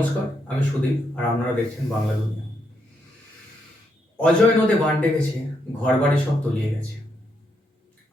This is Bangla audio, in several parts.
নমস্কার, আমি সুদীপ আর আপনারা দেখছেন বাংলা দুনিয়া। অজয় নদে বান ডেকেছে ঘর বাড়ি সব তলিয়ে গেছে।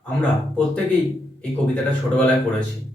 আমরা প্রত্যেকেই এই কবিতাটা ছোটবেলায় পড়েছি।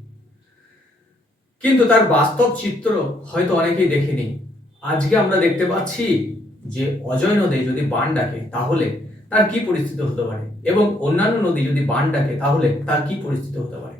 কিন্তু তার বাস্তব চিত্র হয়তো অনেকেই দেখেনি। আজকে আমরা দেখতে পাচ্ছি যে অজয় নদে যদি বান ডাকে, তাহলে তার কি পরিস্থিতি হতে পারে? এবং অন্যান্য নদী যদি বান ডাকে, তাহলে তার কি পরিস্থিতি হতে পারে?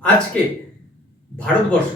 আজকে ভারতবর্ষ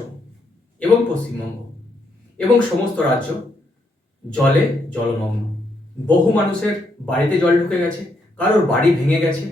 এবং পশ্চিমবঙ্গ এবং সমস্ত রাজ্য জলে জলমগ্ন। বহু মানুষের বাড়িতে জল ঢুকে গেছে, কারোর বাড়ি ভেঙে গেছে,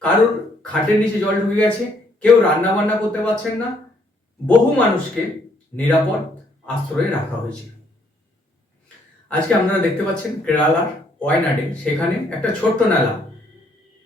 কারোর খাটের নিচে জল ঢুকে গেছে, কেউ রান্না বান্না করতে পারছেন না। বহু মানুষকে নিরাপদ আশ্রয়ে রাখা হয়েছে। আজকে আপনারা দেখতে পাচ্ছেন কেরালার ওয়াইনাডে, সেখানে একটা ছোট্ট নালা,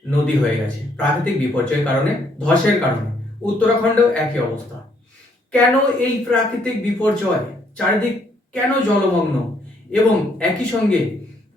নদী হয়ে গেছে, প্রাকৃতিক বিপর্যয়ের কারণে, ধসের কারণে। উত্তরাখণ্ডেও একই অবস্থা। কেন এই প্রাকৃতিক বিপর্যয়? চারিদিক কেন জলমগ্ন? এবং একই সঙ্গে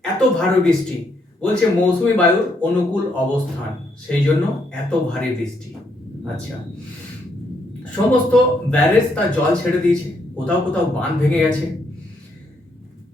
এত ভারী বৃষ্টি, বলছে মৌসুমি বায়ুর অনুকূল অবস্থান, সেই জন্য এত ভারী বৃষ্টি। আচ্ছা সমস্ত ব্যারেজ তার জল ছেড়ে দিয়েছে, কোথাও কোথাও বাঁধ ভেঙে গেছে।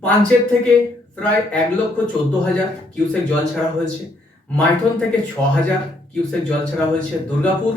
পাঞ্চের থেকে প্রায় এক লক্ষ চোদ্দ হাজার কিউসেক জল ছাড়া হয়েছে। মাইথন থেকে ছ হাজার কিউসেক জল ছাড়া হয়েছে। দুর্গাপুর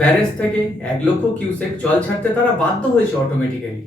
ব্যারেজ থেকে এক লক্ষ কিউসেক জল ছাড়তে তারা বাধ্য হয়েছে অটোমেটিক্যালি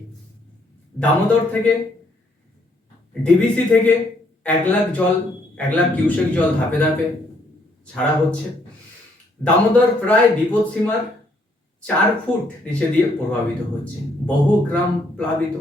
দামোদর থেকে ডিবিসি থেকে এক লাখ জল, এক লাখ কিউসেক জল ধাপে ধাপে ছাড়া হচ্ছে। দামোদর প্রায় বিপদ সীমার চার ফুট নিচে দিয়ে প্রভাবিত হচ্ছে। বহু গ্রাম প্লাবিত।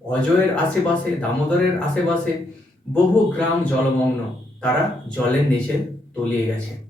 অজয়ের আশেপাশে, দামোদরের আশেপাশে বহু গ্রাম জলমগ্ন। তারা জলের নিচে তলিয়ে গেছে।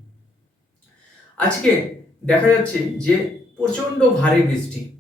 আজকে দেখা যাচ্ছে যে প্রচণ্ড ভারী বৃষ্টি।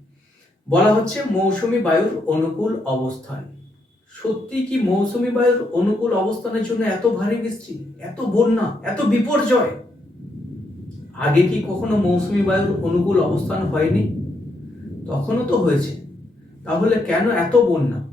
বলা হচ্ছে মৌসুমী বায়ুর অনুকূল অবস্থান। সত্যি কি মৌসুমী বায়ুর অনুকূল অবস্থানের জন্য এত ভারী বৃষ্টি, এত বন্যা, এত বিপর্যয়? আগে কি কখনো মৌসুমী বায়ুর অনুকূল অবস্থান হয়নি? তখনও তো হয়েছে। তাহলে কেন এত বন্যা?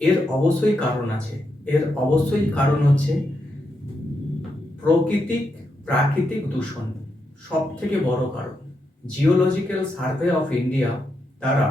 এর অবশ্যই কারণ আছে। এর অবশ্যই কারণ হচ্ছে প্রকৃতিক, প্রাকৃতিক দূষণ। সব থেকে বড় কারণ। জিওলজিক্যাল সার্ভে অফ ইন্ডিয়া তারা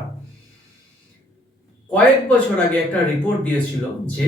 কয়েক বছর আগে একটা রিপোর্ট দিয়েছিল যে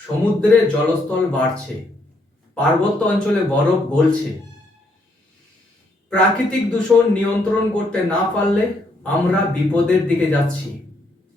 সমুদ্রের জলস্তর বাড়ছে, পার্বত্য অঞ্চলে বরফ গলছে। প্রাকৃতিক দূষণ নিয়ন্ত্রণ করতে না পারলে আমরা বিপদের দিকে যাচ্ছি।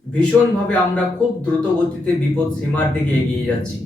ভীষণভাবে আমরা খুব দ্রুত গতিতে বিপদ সীমার দিকে এগিয়ে যাচ্ছি।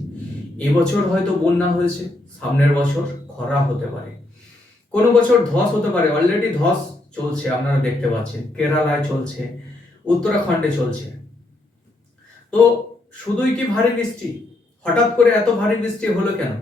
এবছর হয়তো বন্যা হয়েছে, সামনের বছর খরা হতে পারে। কোনো বছর ধস হতে পারে অলরেডি ধস চলছে, আপনারা দেখতে পাচ্ছেন। কেরালায় চলছে, উত্তরাখণ্ডে চলছে। তো শুধুই কি ভারী বৃষ্টি? হঠাৎ করে এত ভারী বৃষ্টি হলো কেন?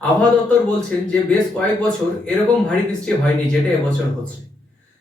আবহাওয়া দপ্তর বলছেন যে, বেশ কয়েক বছর এরকম ভারী বৃষ্টি হয়নি যেটা এবছর হচ্ছে।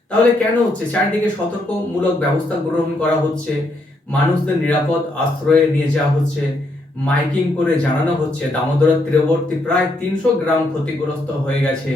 তাহলে কেন হচ্ছে? চারিদিকে সতর্কমূলক ব্যবস্থা গ্রহণ করা হচ্ছে, মানুষদের নিরাপদ আশ্রয়ে নিয়ে যাওয়া হচ্ছে, মাইকিং করে জানানো হচ্ছে, দামোদরের তীরবর্তী প্রায় তিনশো গ্রাম ক্ষতিগ্রস্ত হয়ে গেছে।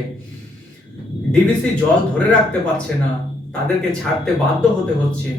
ডিবিসি জল ধরে রাখতে পারছে না, তাদেরকে ছাড়তে বাধ্য হতে হচ্ছে।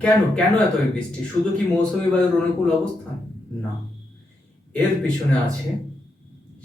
কেন? কেন এত বৃষ্টি? শুধু কি মৌসুমী বায়ুর অনুকূল অবস্থান না। এর পিছনে আছে,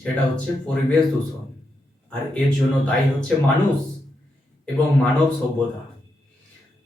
সেটা হচ্ছে পরিবেশ দূষণ। আর এর জন্য দায়ী হচ্ছে মানুষ এবং মানব সভ্যতা।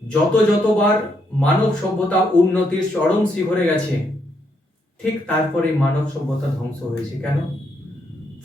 যত যতবার মানব সভ্যতা উন্নতির চরম শিখরে গেছে, ঠিক তারপরে মানব সভ্যতা ধ্বংস হয়েছে। কেন?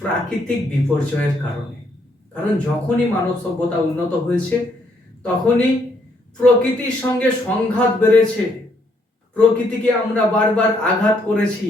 প্রাকৃতিক বিপর্যয়ের কারণে। কারণ যখনই মানব সভ্যতা উন্নত হয়েছে, তখনই প্রকৃতির সঙ্গে সংঘাত বেড়েছে। প্রকৃতিকে আমরা বারবার আঘাত করেছি।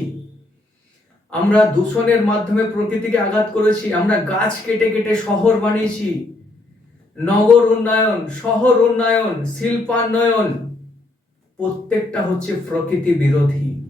আমরা দূষণের মাধ্যমে প্রকৃতিকে আঘাত করেছি। আমরা গাছ কেটে কেটে শহর বানিয়েছি। নগর উন্নয়ন, শহর উন্নয়ন, শিল্পান্নয়ন, প্রত্যেকটা হচ্ছে প্রকৃতি বিরোধী।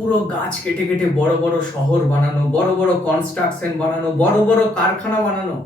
পুরো গাছ কেটে কেটে বড় বড় শহর বানানো, বড় বড় কনস্ট্রাকশন বানানো, বড় বড় কারখানা বানানো।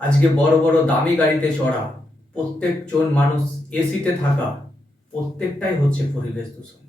আজকে বড় বড় দামি গাড়িতে চড়া, প্রত্যেকজন মানুষ এসিতে থাকা, প্রত্যেকটাই হচ্ছে পরিবেশ দূষণ।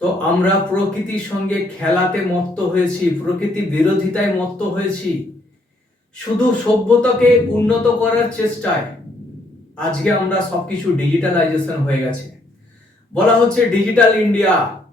তো আমরা প্রকৃতির সঙ্গে খেলাতে মত্ত হয়েছি, প্রকৃতি বিরোধিতায় মত্ত হয়েছি। শুধু সভ্যতাকে উন্নত করার চেষ্টায় আজকে আমরা সবকিছু ডিজিটালাইজেশন হয়ে গেছে। বলা হচ্ছে ডিজিটাল ইন্ডিয়া।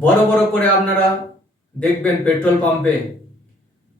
বড় বড় করে আপনারা দেখবেন পেট্রোল পাম্পে।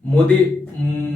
মোদি,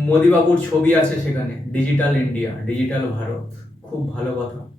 মোদিবাবুর ছবি আছে সেখানে, ডিজিটাল ইন্ডিয়া, ডিজিটাল ভারত। খুব ভালো কথা।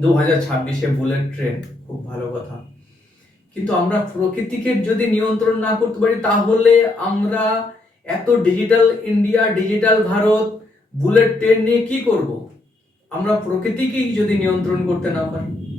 দু হাজার ছাব্বিশে বুলেট ট্রেন, খুব ভালো কথা। কিন্তু আমরা প্রকৃতিকে যদি নিয়ন্ত্রণ না করতে পারি, তাহলে আমরা এত digital India, digital Bharat, bullet train নিয়ে কি করব? আমরা প্রকৃতিকেই যদি নিয়ন্ত্রণ করতে না পারি।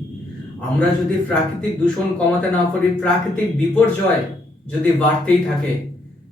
আমরা যদি প্রাকৃতিক দূষণ কমাতে না পারি, প্রাকৃতিক বিপর্যয় যদি বাড়তেই থাকে,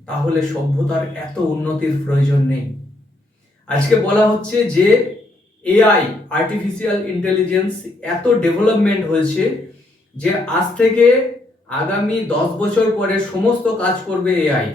তাহলে সভ্যতার এত উন্নতির প্রয়োজন নেই। আজকে বলা হচ্ছে যে এআই আর্টিফিশিয়াল ইন্টেলিজেন্স এত ডেভেলপমেন্ট হয়েছে যে আজ থেকে আগামী দশ বছর পরে সমস্ত কাজ করবে এআই।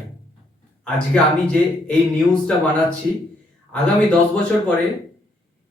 আজকে আমি যে এই নিউজটা বানাচ্ছি, আগামী দশ বছর পরে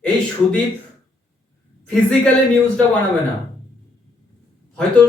এই সুদীপ ফিজিক্যালি নিউজটা বানাবে না। হয়তো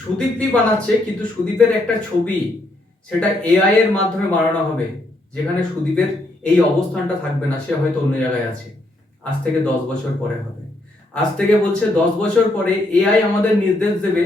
সুদীপই বানাচ্ছে, কিন্তু সুদীপের একটা ছবি সেটা এআই এর মাধ্যমে বানানো হবে, যেখানে সুদীপের এই অবস্থানটা থাকবে না, সে হয়তো অন্য জায়গায় আছে। আজ থেকে দশ বছর পরে হবে। আজ থেকে বলছে দশ বছর পরে এআই আমাদের নির্দেশ দেবে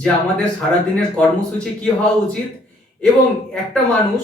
যে আমাদের সারাদিনের কর্মসূচি কি হওয়া উচিত এবং একটা মানুষ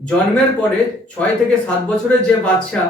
জন্মের পরে ছয় থেকে সাত বছরের যে বাচ্চা,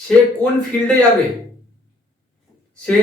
সে কোন ফিল্ডে যাবে? সে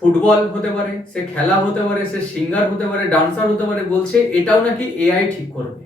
ফুটবল হতে পারে, সে খেলা হতে পারে, সে সিঙ্গার হতে পারে, ডান্সার হতে পারে, বলছে এটাও নাকি এআই ঠিক করবে।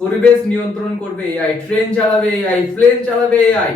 পরিবেশ নিয়ন্ত্রণ করবে এআই ট্রেন চালাবে এআই প্লেন চালাবে এআই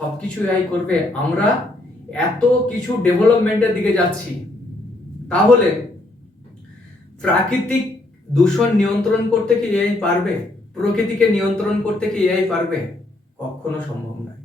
সবকিছু এআই করবে। আমরা এত কিছু ডেভেলপমেন্টের দিকে যাচ্ছি। তাহলে প্রাকৃতিক দূষণ নিয়ন্ত্রণ করতে কি এআই পারবে? প্রকৃতিকে নিয়ন্ত্রণ করতে কি এআই পারবে? কখনো সম্ভব নয়।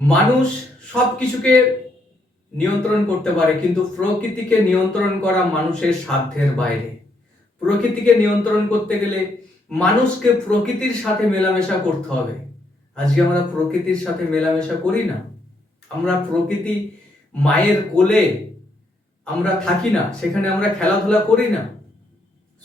মানুষ সব কিছুকে নিয়ন্ত্রণ করতে পারে, কিন্তু প্রকৃতিকে নিয়ন্ত্রণ করা মানুষের সাধ্যের বাইরে। প্রকৃতিকে নিয়ন্ত্রণ করতে গেলে মানুষকে প্রকৃতির সাথে মেলামেশা করতে হবে। আজকে আমরা প্রকৃতির সাথে মেলামেশা করি না। আমরা প্রকৃতি মায়ের কোলে আমরা থাকি না, সেখানে আমরা খেলাধুলা করি না।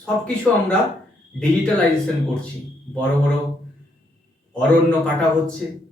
সব কিছু আমরা ডিজিটালাইজেশন করছি। বড় বড় অরণ্য কাটা হচ্ছে।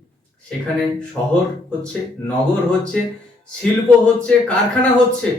সেখানে শহর হচ্ছে, নগর হচ্ছে, শিল্প হচ্ছে, কারখানা হচ্ছে।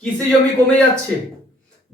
কৃষি জমি কমে যাচ্ছে?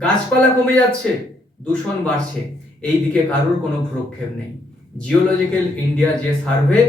গাছপালা কমে যাচ্ছে। দূষণ বাড়ছে। এই দিকে কারোর কোনো ভ্রক্ষেপ নেই। জিওলজিক্যাল ইন্ডিয়া যে সার্ভে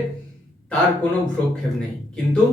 তার কোনো ভ্রক্ষেপ নেই। কিন্তু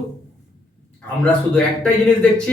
আমরা শুধু একটাই জিনিস দেখছি,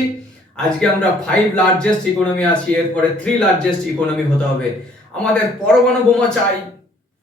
আজকে আমরা ফাইভ লার্জেস্ট ইকোনমি আছি, এরপরে থ্রি লার্জেস্ট ইকোনমি হতে হবে। আমাদের পরমাণু বোমা চাই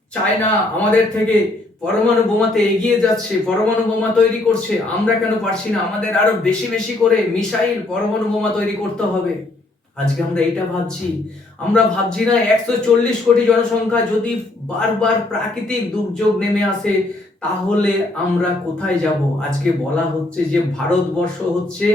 চায়না আমাদের থেকে পরমাণু বোমাতে এগিয়ে যাচ্ছে, পরমাণু বোমা তৈরি করছে। আমরা কেন পারছি না? আমাদের আরও বেশি বেশি করে মিসাইল পরমাণু বোমা তৈরি করতে হবে। আজকে আমরা এটা ভাবছি। আমরা ভাবছি না একশো চল্লিশ কোটি জনসংখ্যা যদি বারবার প্রাকৃতিক দুর্যোগ নেমে আসে, তাহলে আমরা কোথায় যাব? আজকে বলা হচ্ছে যে ভারতবর্ষ হচ্ছে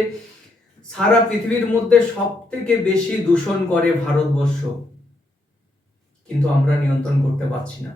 সারা পৃথিবীর মধ্যে সব থেকে বেশি দূষণ করে ভারতবর্ষ। কিন্তু আমরা নিয়ন্ত্রণ করতে পারছি না।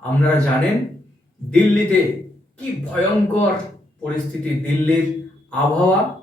আপনারা জানেন দিল্লিতে কি ভয়ঙ্কর পরিস্থিতি, দিল্লির আবহাওয়া,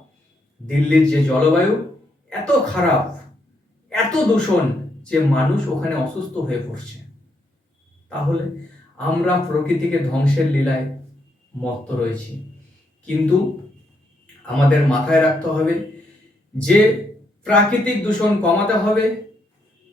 দিল্লির যে জলবায়ু, এত খারাপ, এত দূষণ যে মানুষ ওখানে অসুস্থ হয়ে পড়ছে। তাহলে আমরা প্রকৃতিকে ধ্বংসের লীলায় মত্ত রয়েছি। কিন্তু আমাদের মাথায় রাখতে হবে যে প্রাকৃতিক দূষণ কমাতে হবে।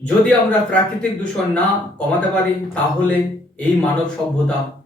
যদি আমরা প্রাকৃতিক দূষণ না কমাতে পারি, তাহলে এই মানব সভ্যতা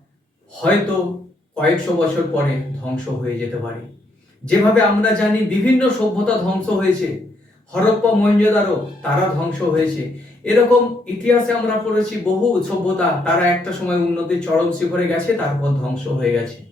হয়তো কয়েকশো বছর পরে ধ্বংস হয়ে যেতে পারে। যেভাবে আমরা জানি বিভিন্ন সভ্যতা ধ্বংস হয়েছে, হরপ্পা মহেঞ্জোদারো তারা ধ্বংস হয়েছে। এরকম ইতিহাসে আমরা পড়েছি বহু সভ্যতা, তারা একটা সময় উন্নতির চরম শিখরে গেছে, তারপর ধ্বংস হয়ে গেছে।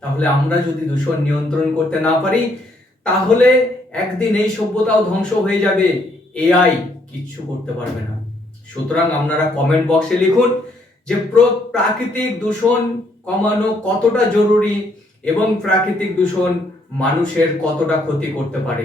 তাহলে আমরা যদি দূষণ নিয়ন্ত্রণ করতে না পারি, তাহলে একদিন এই সভ্যতাও ধ্বংস হয়ে যাবে। এআই কিচ্ছু করতে পারবে না। সুতরাং আপনারা কমেন্ট বক্সে লিখুন যে প্র- প্রাকৃতিক দূষণ কমানো কতটা জরুরি এবং প্রাকৃতিক দূষণ মানুষের কতটা ক্ষতি করতে পারে?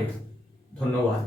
ধন্যবাদ।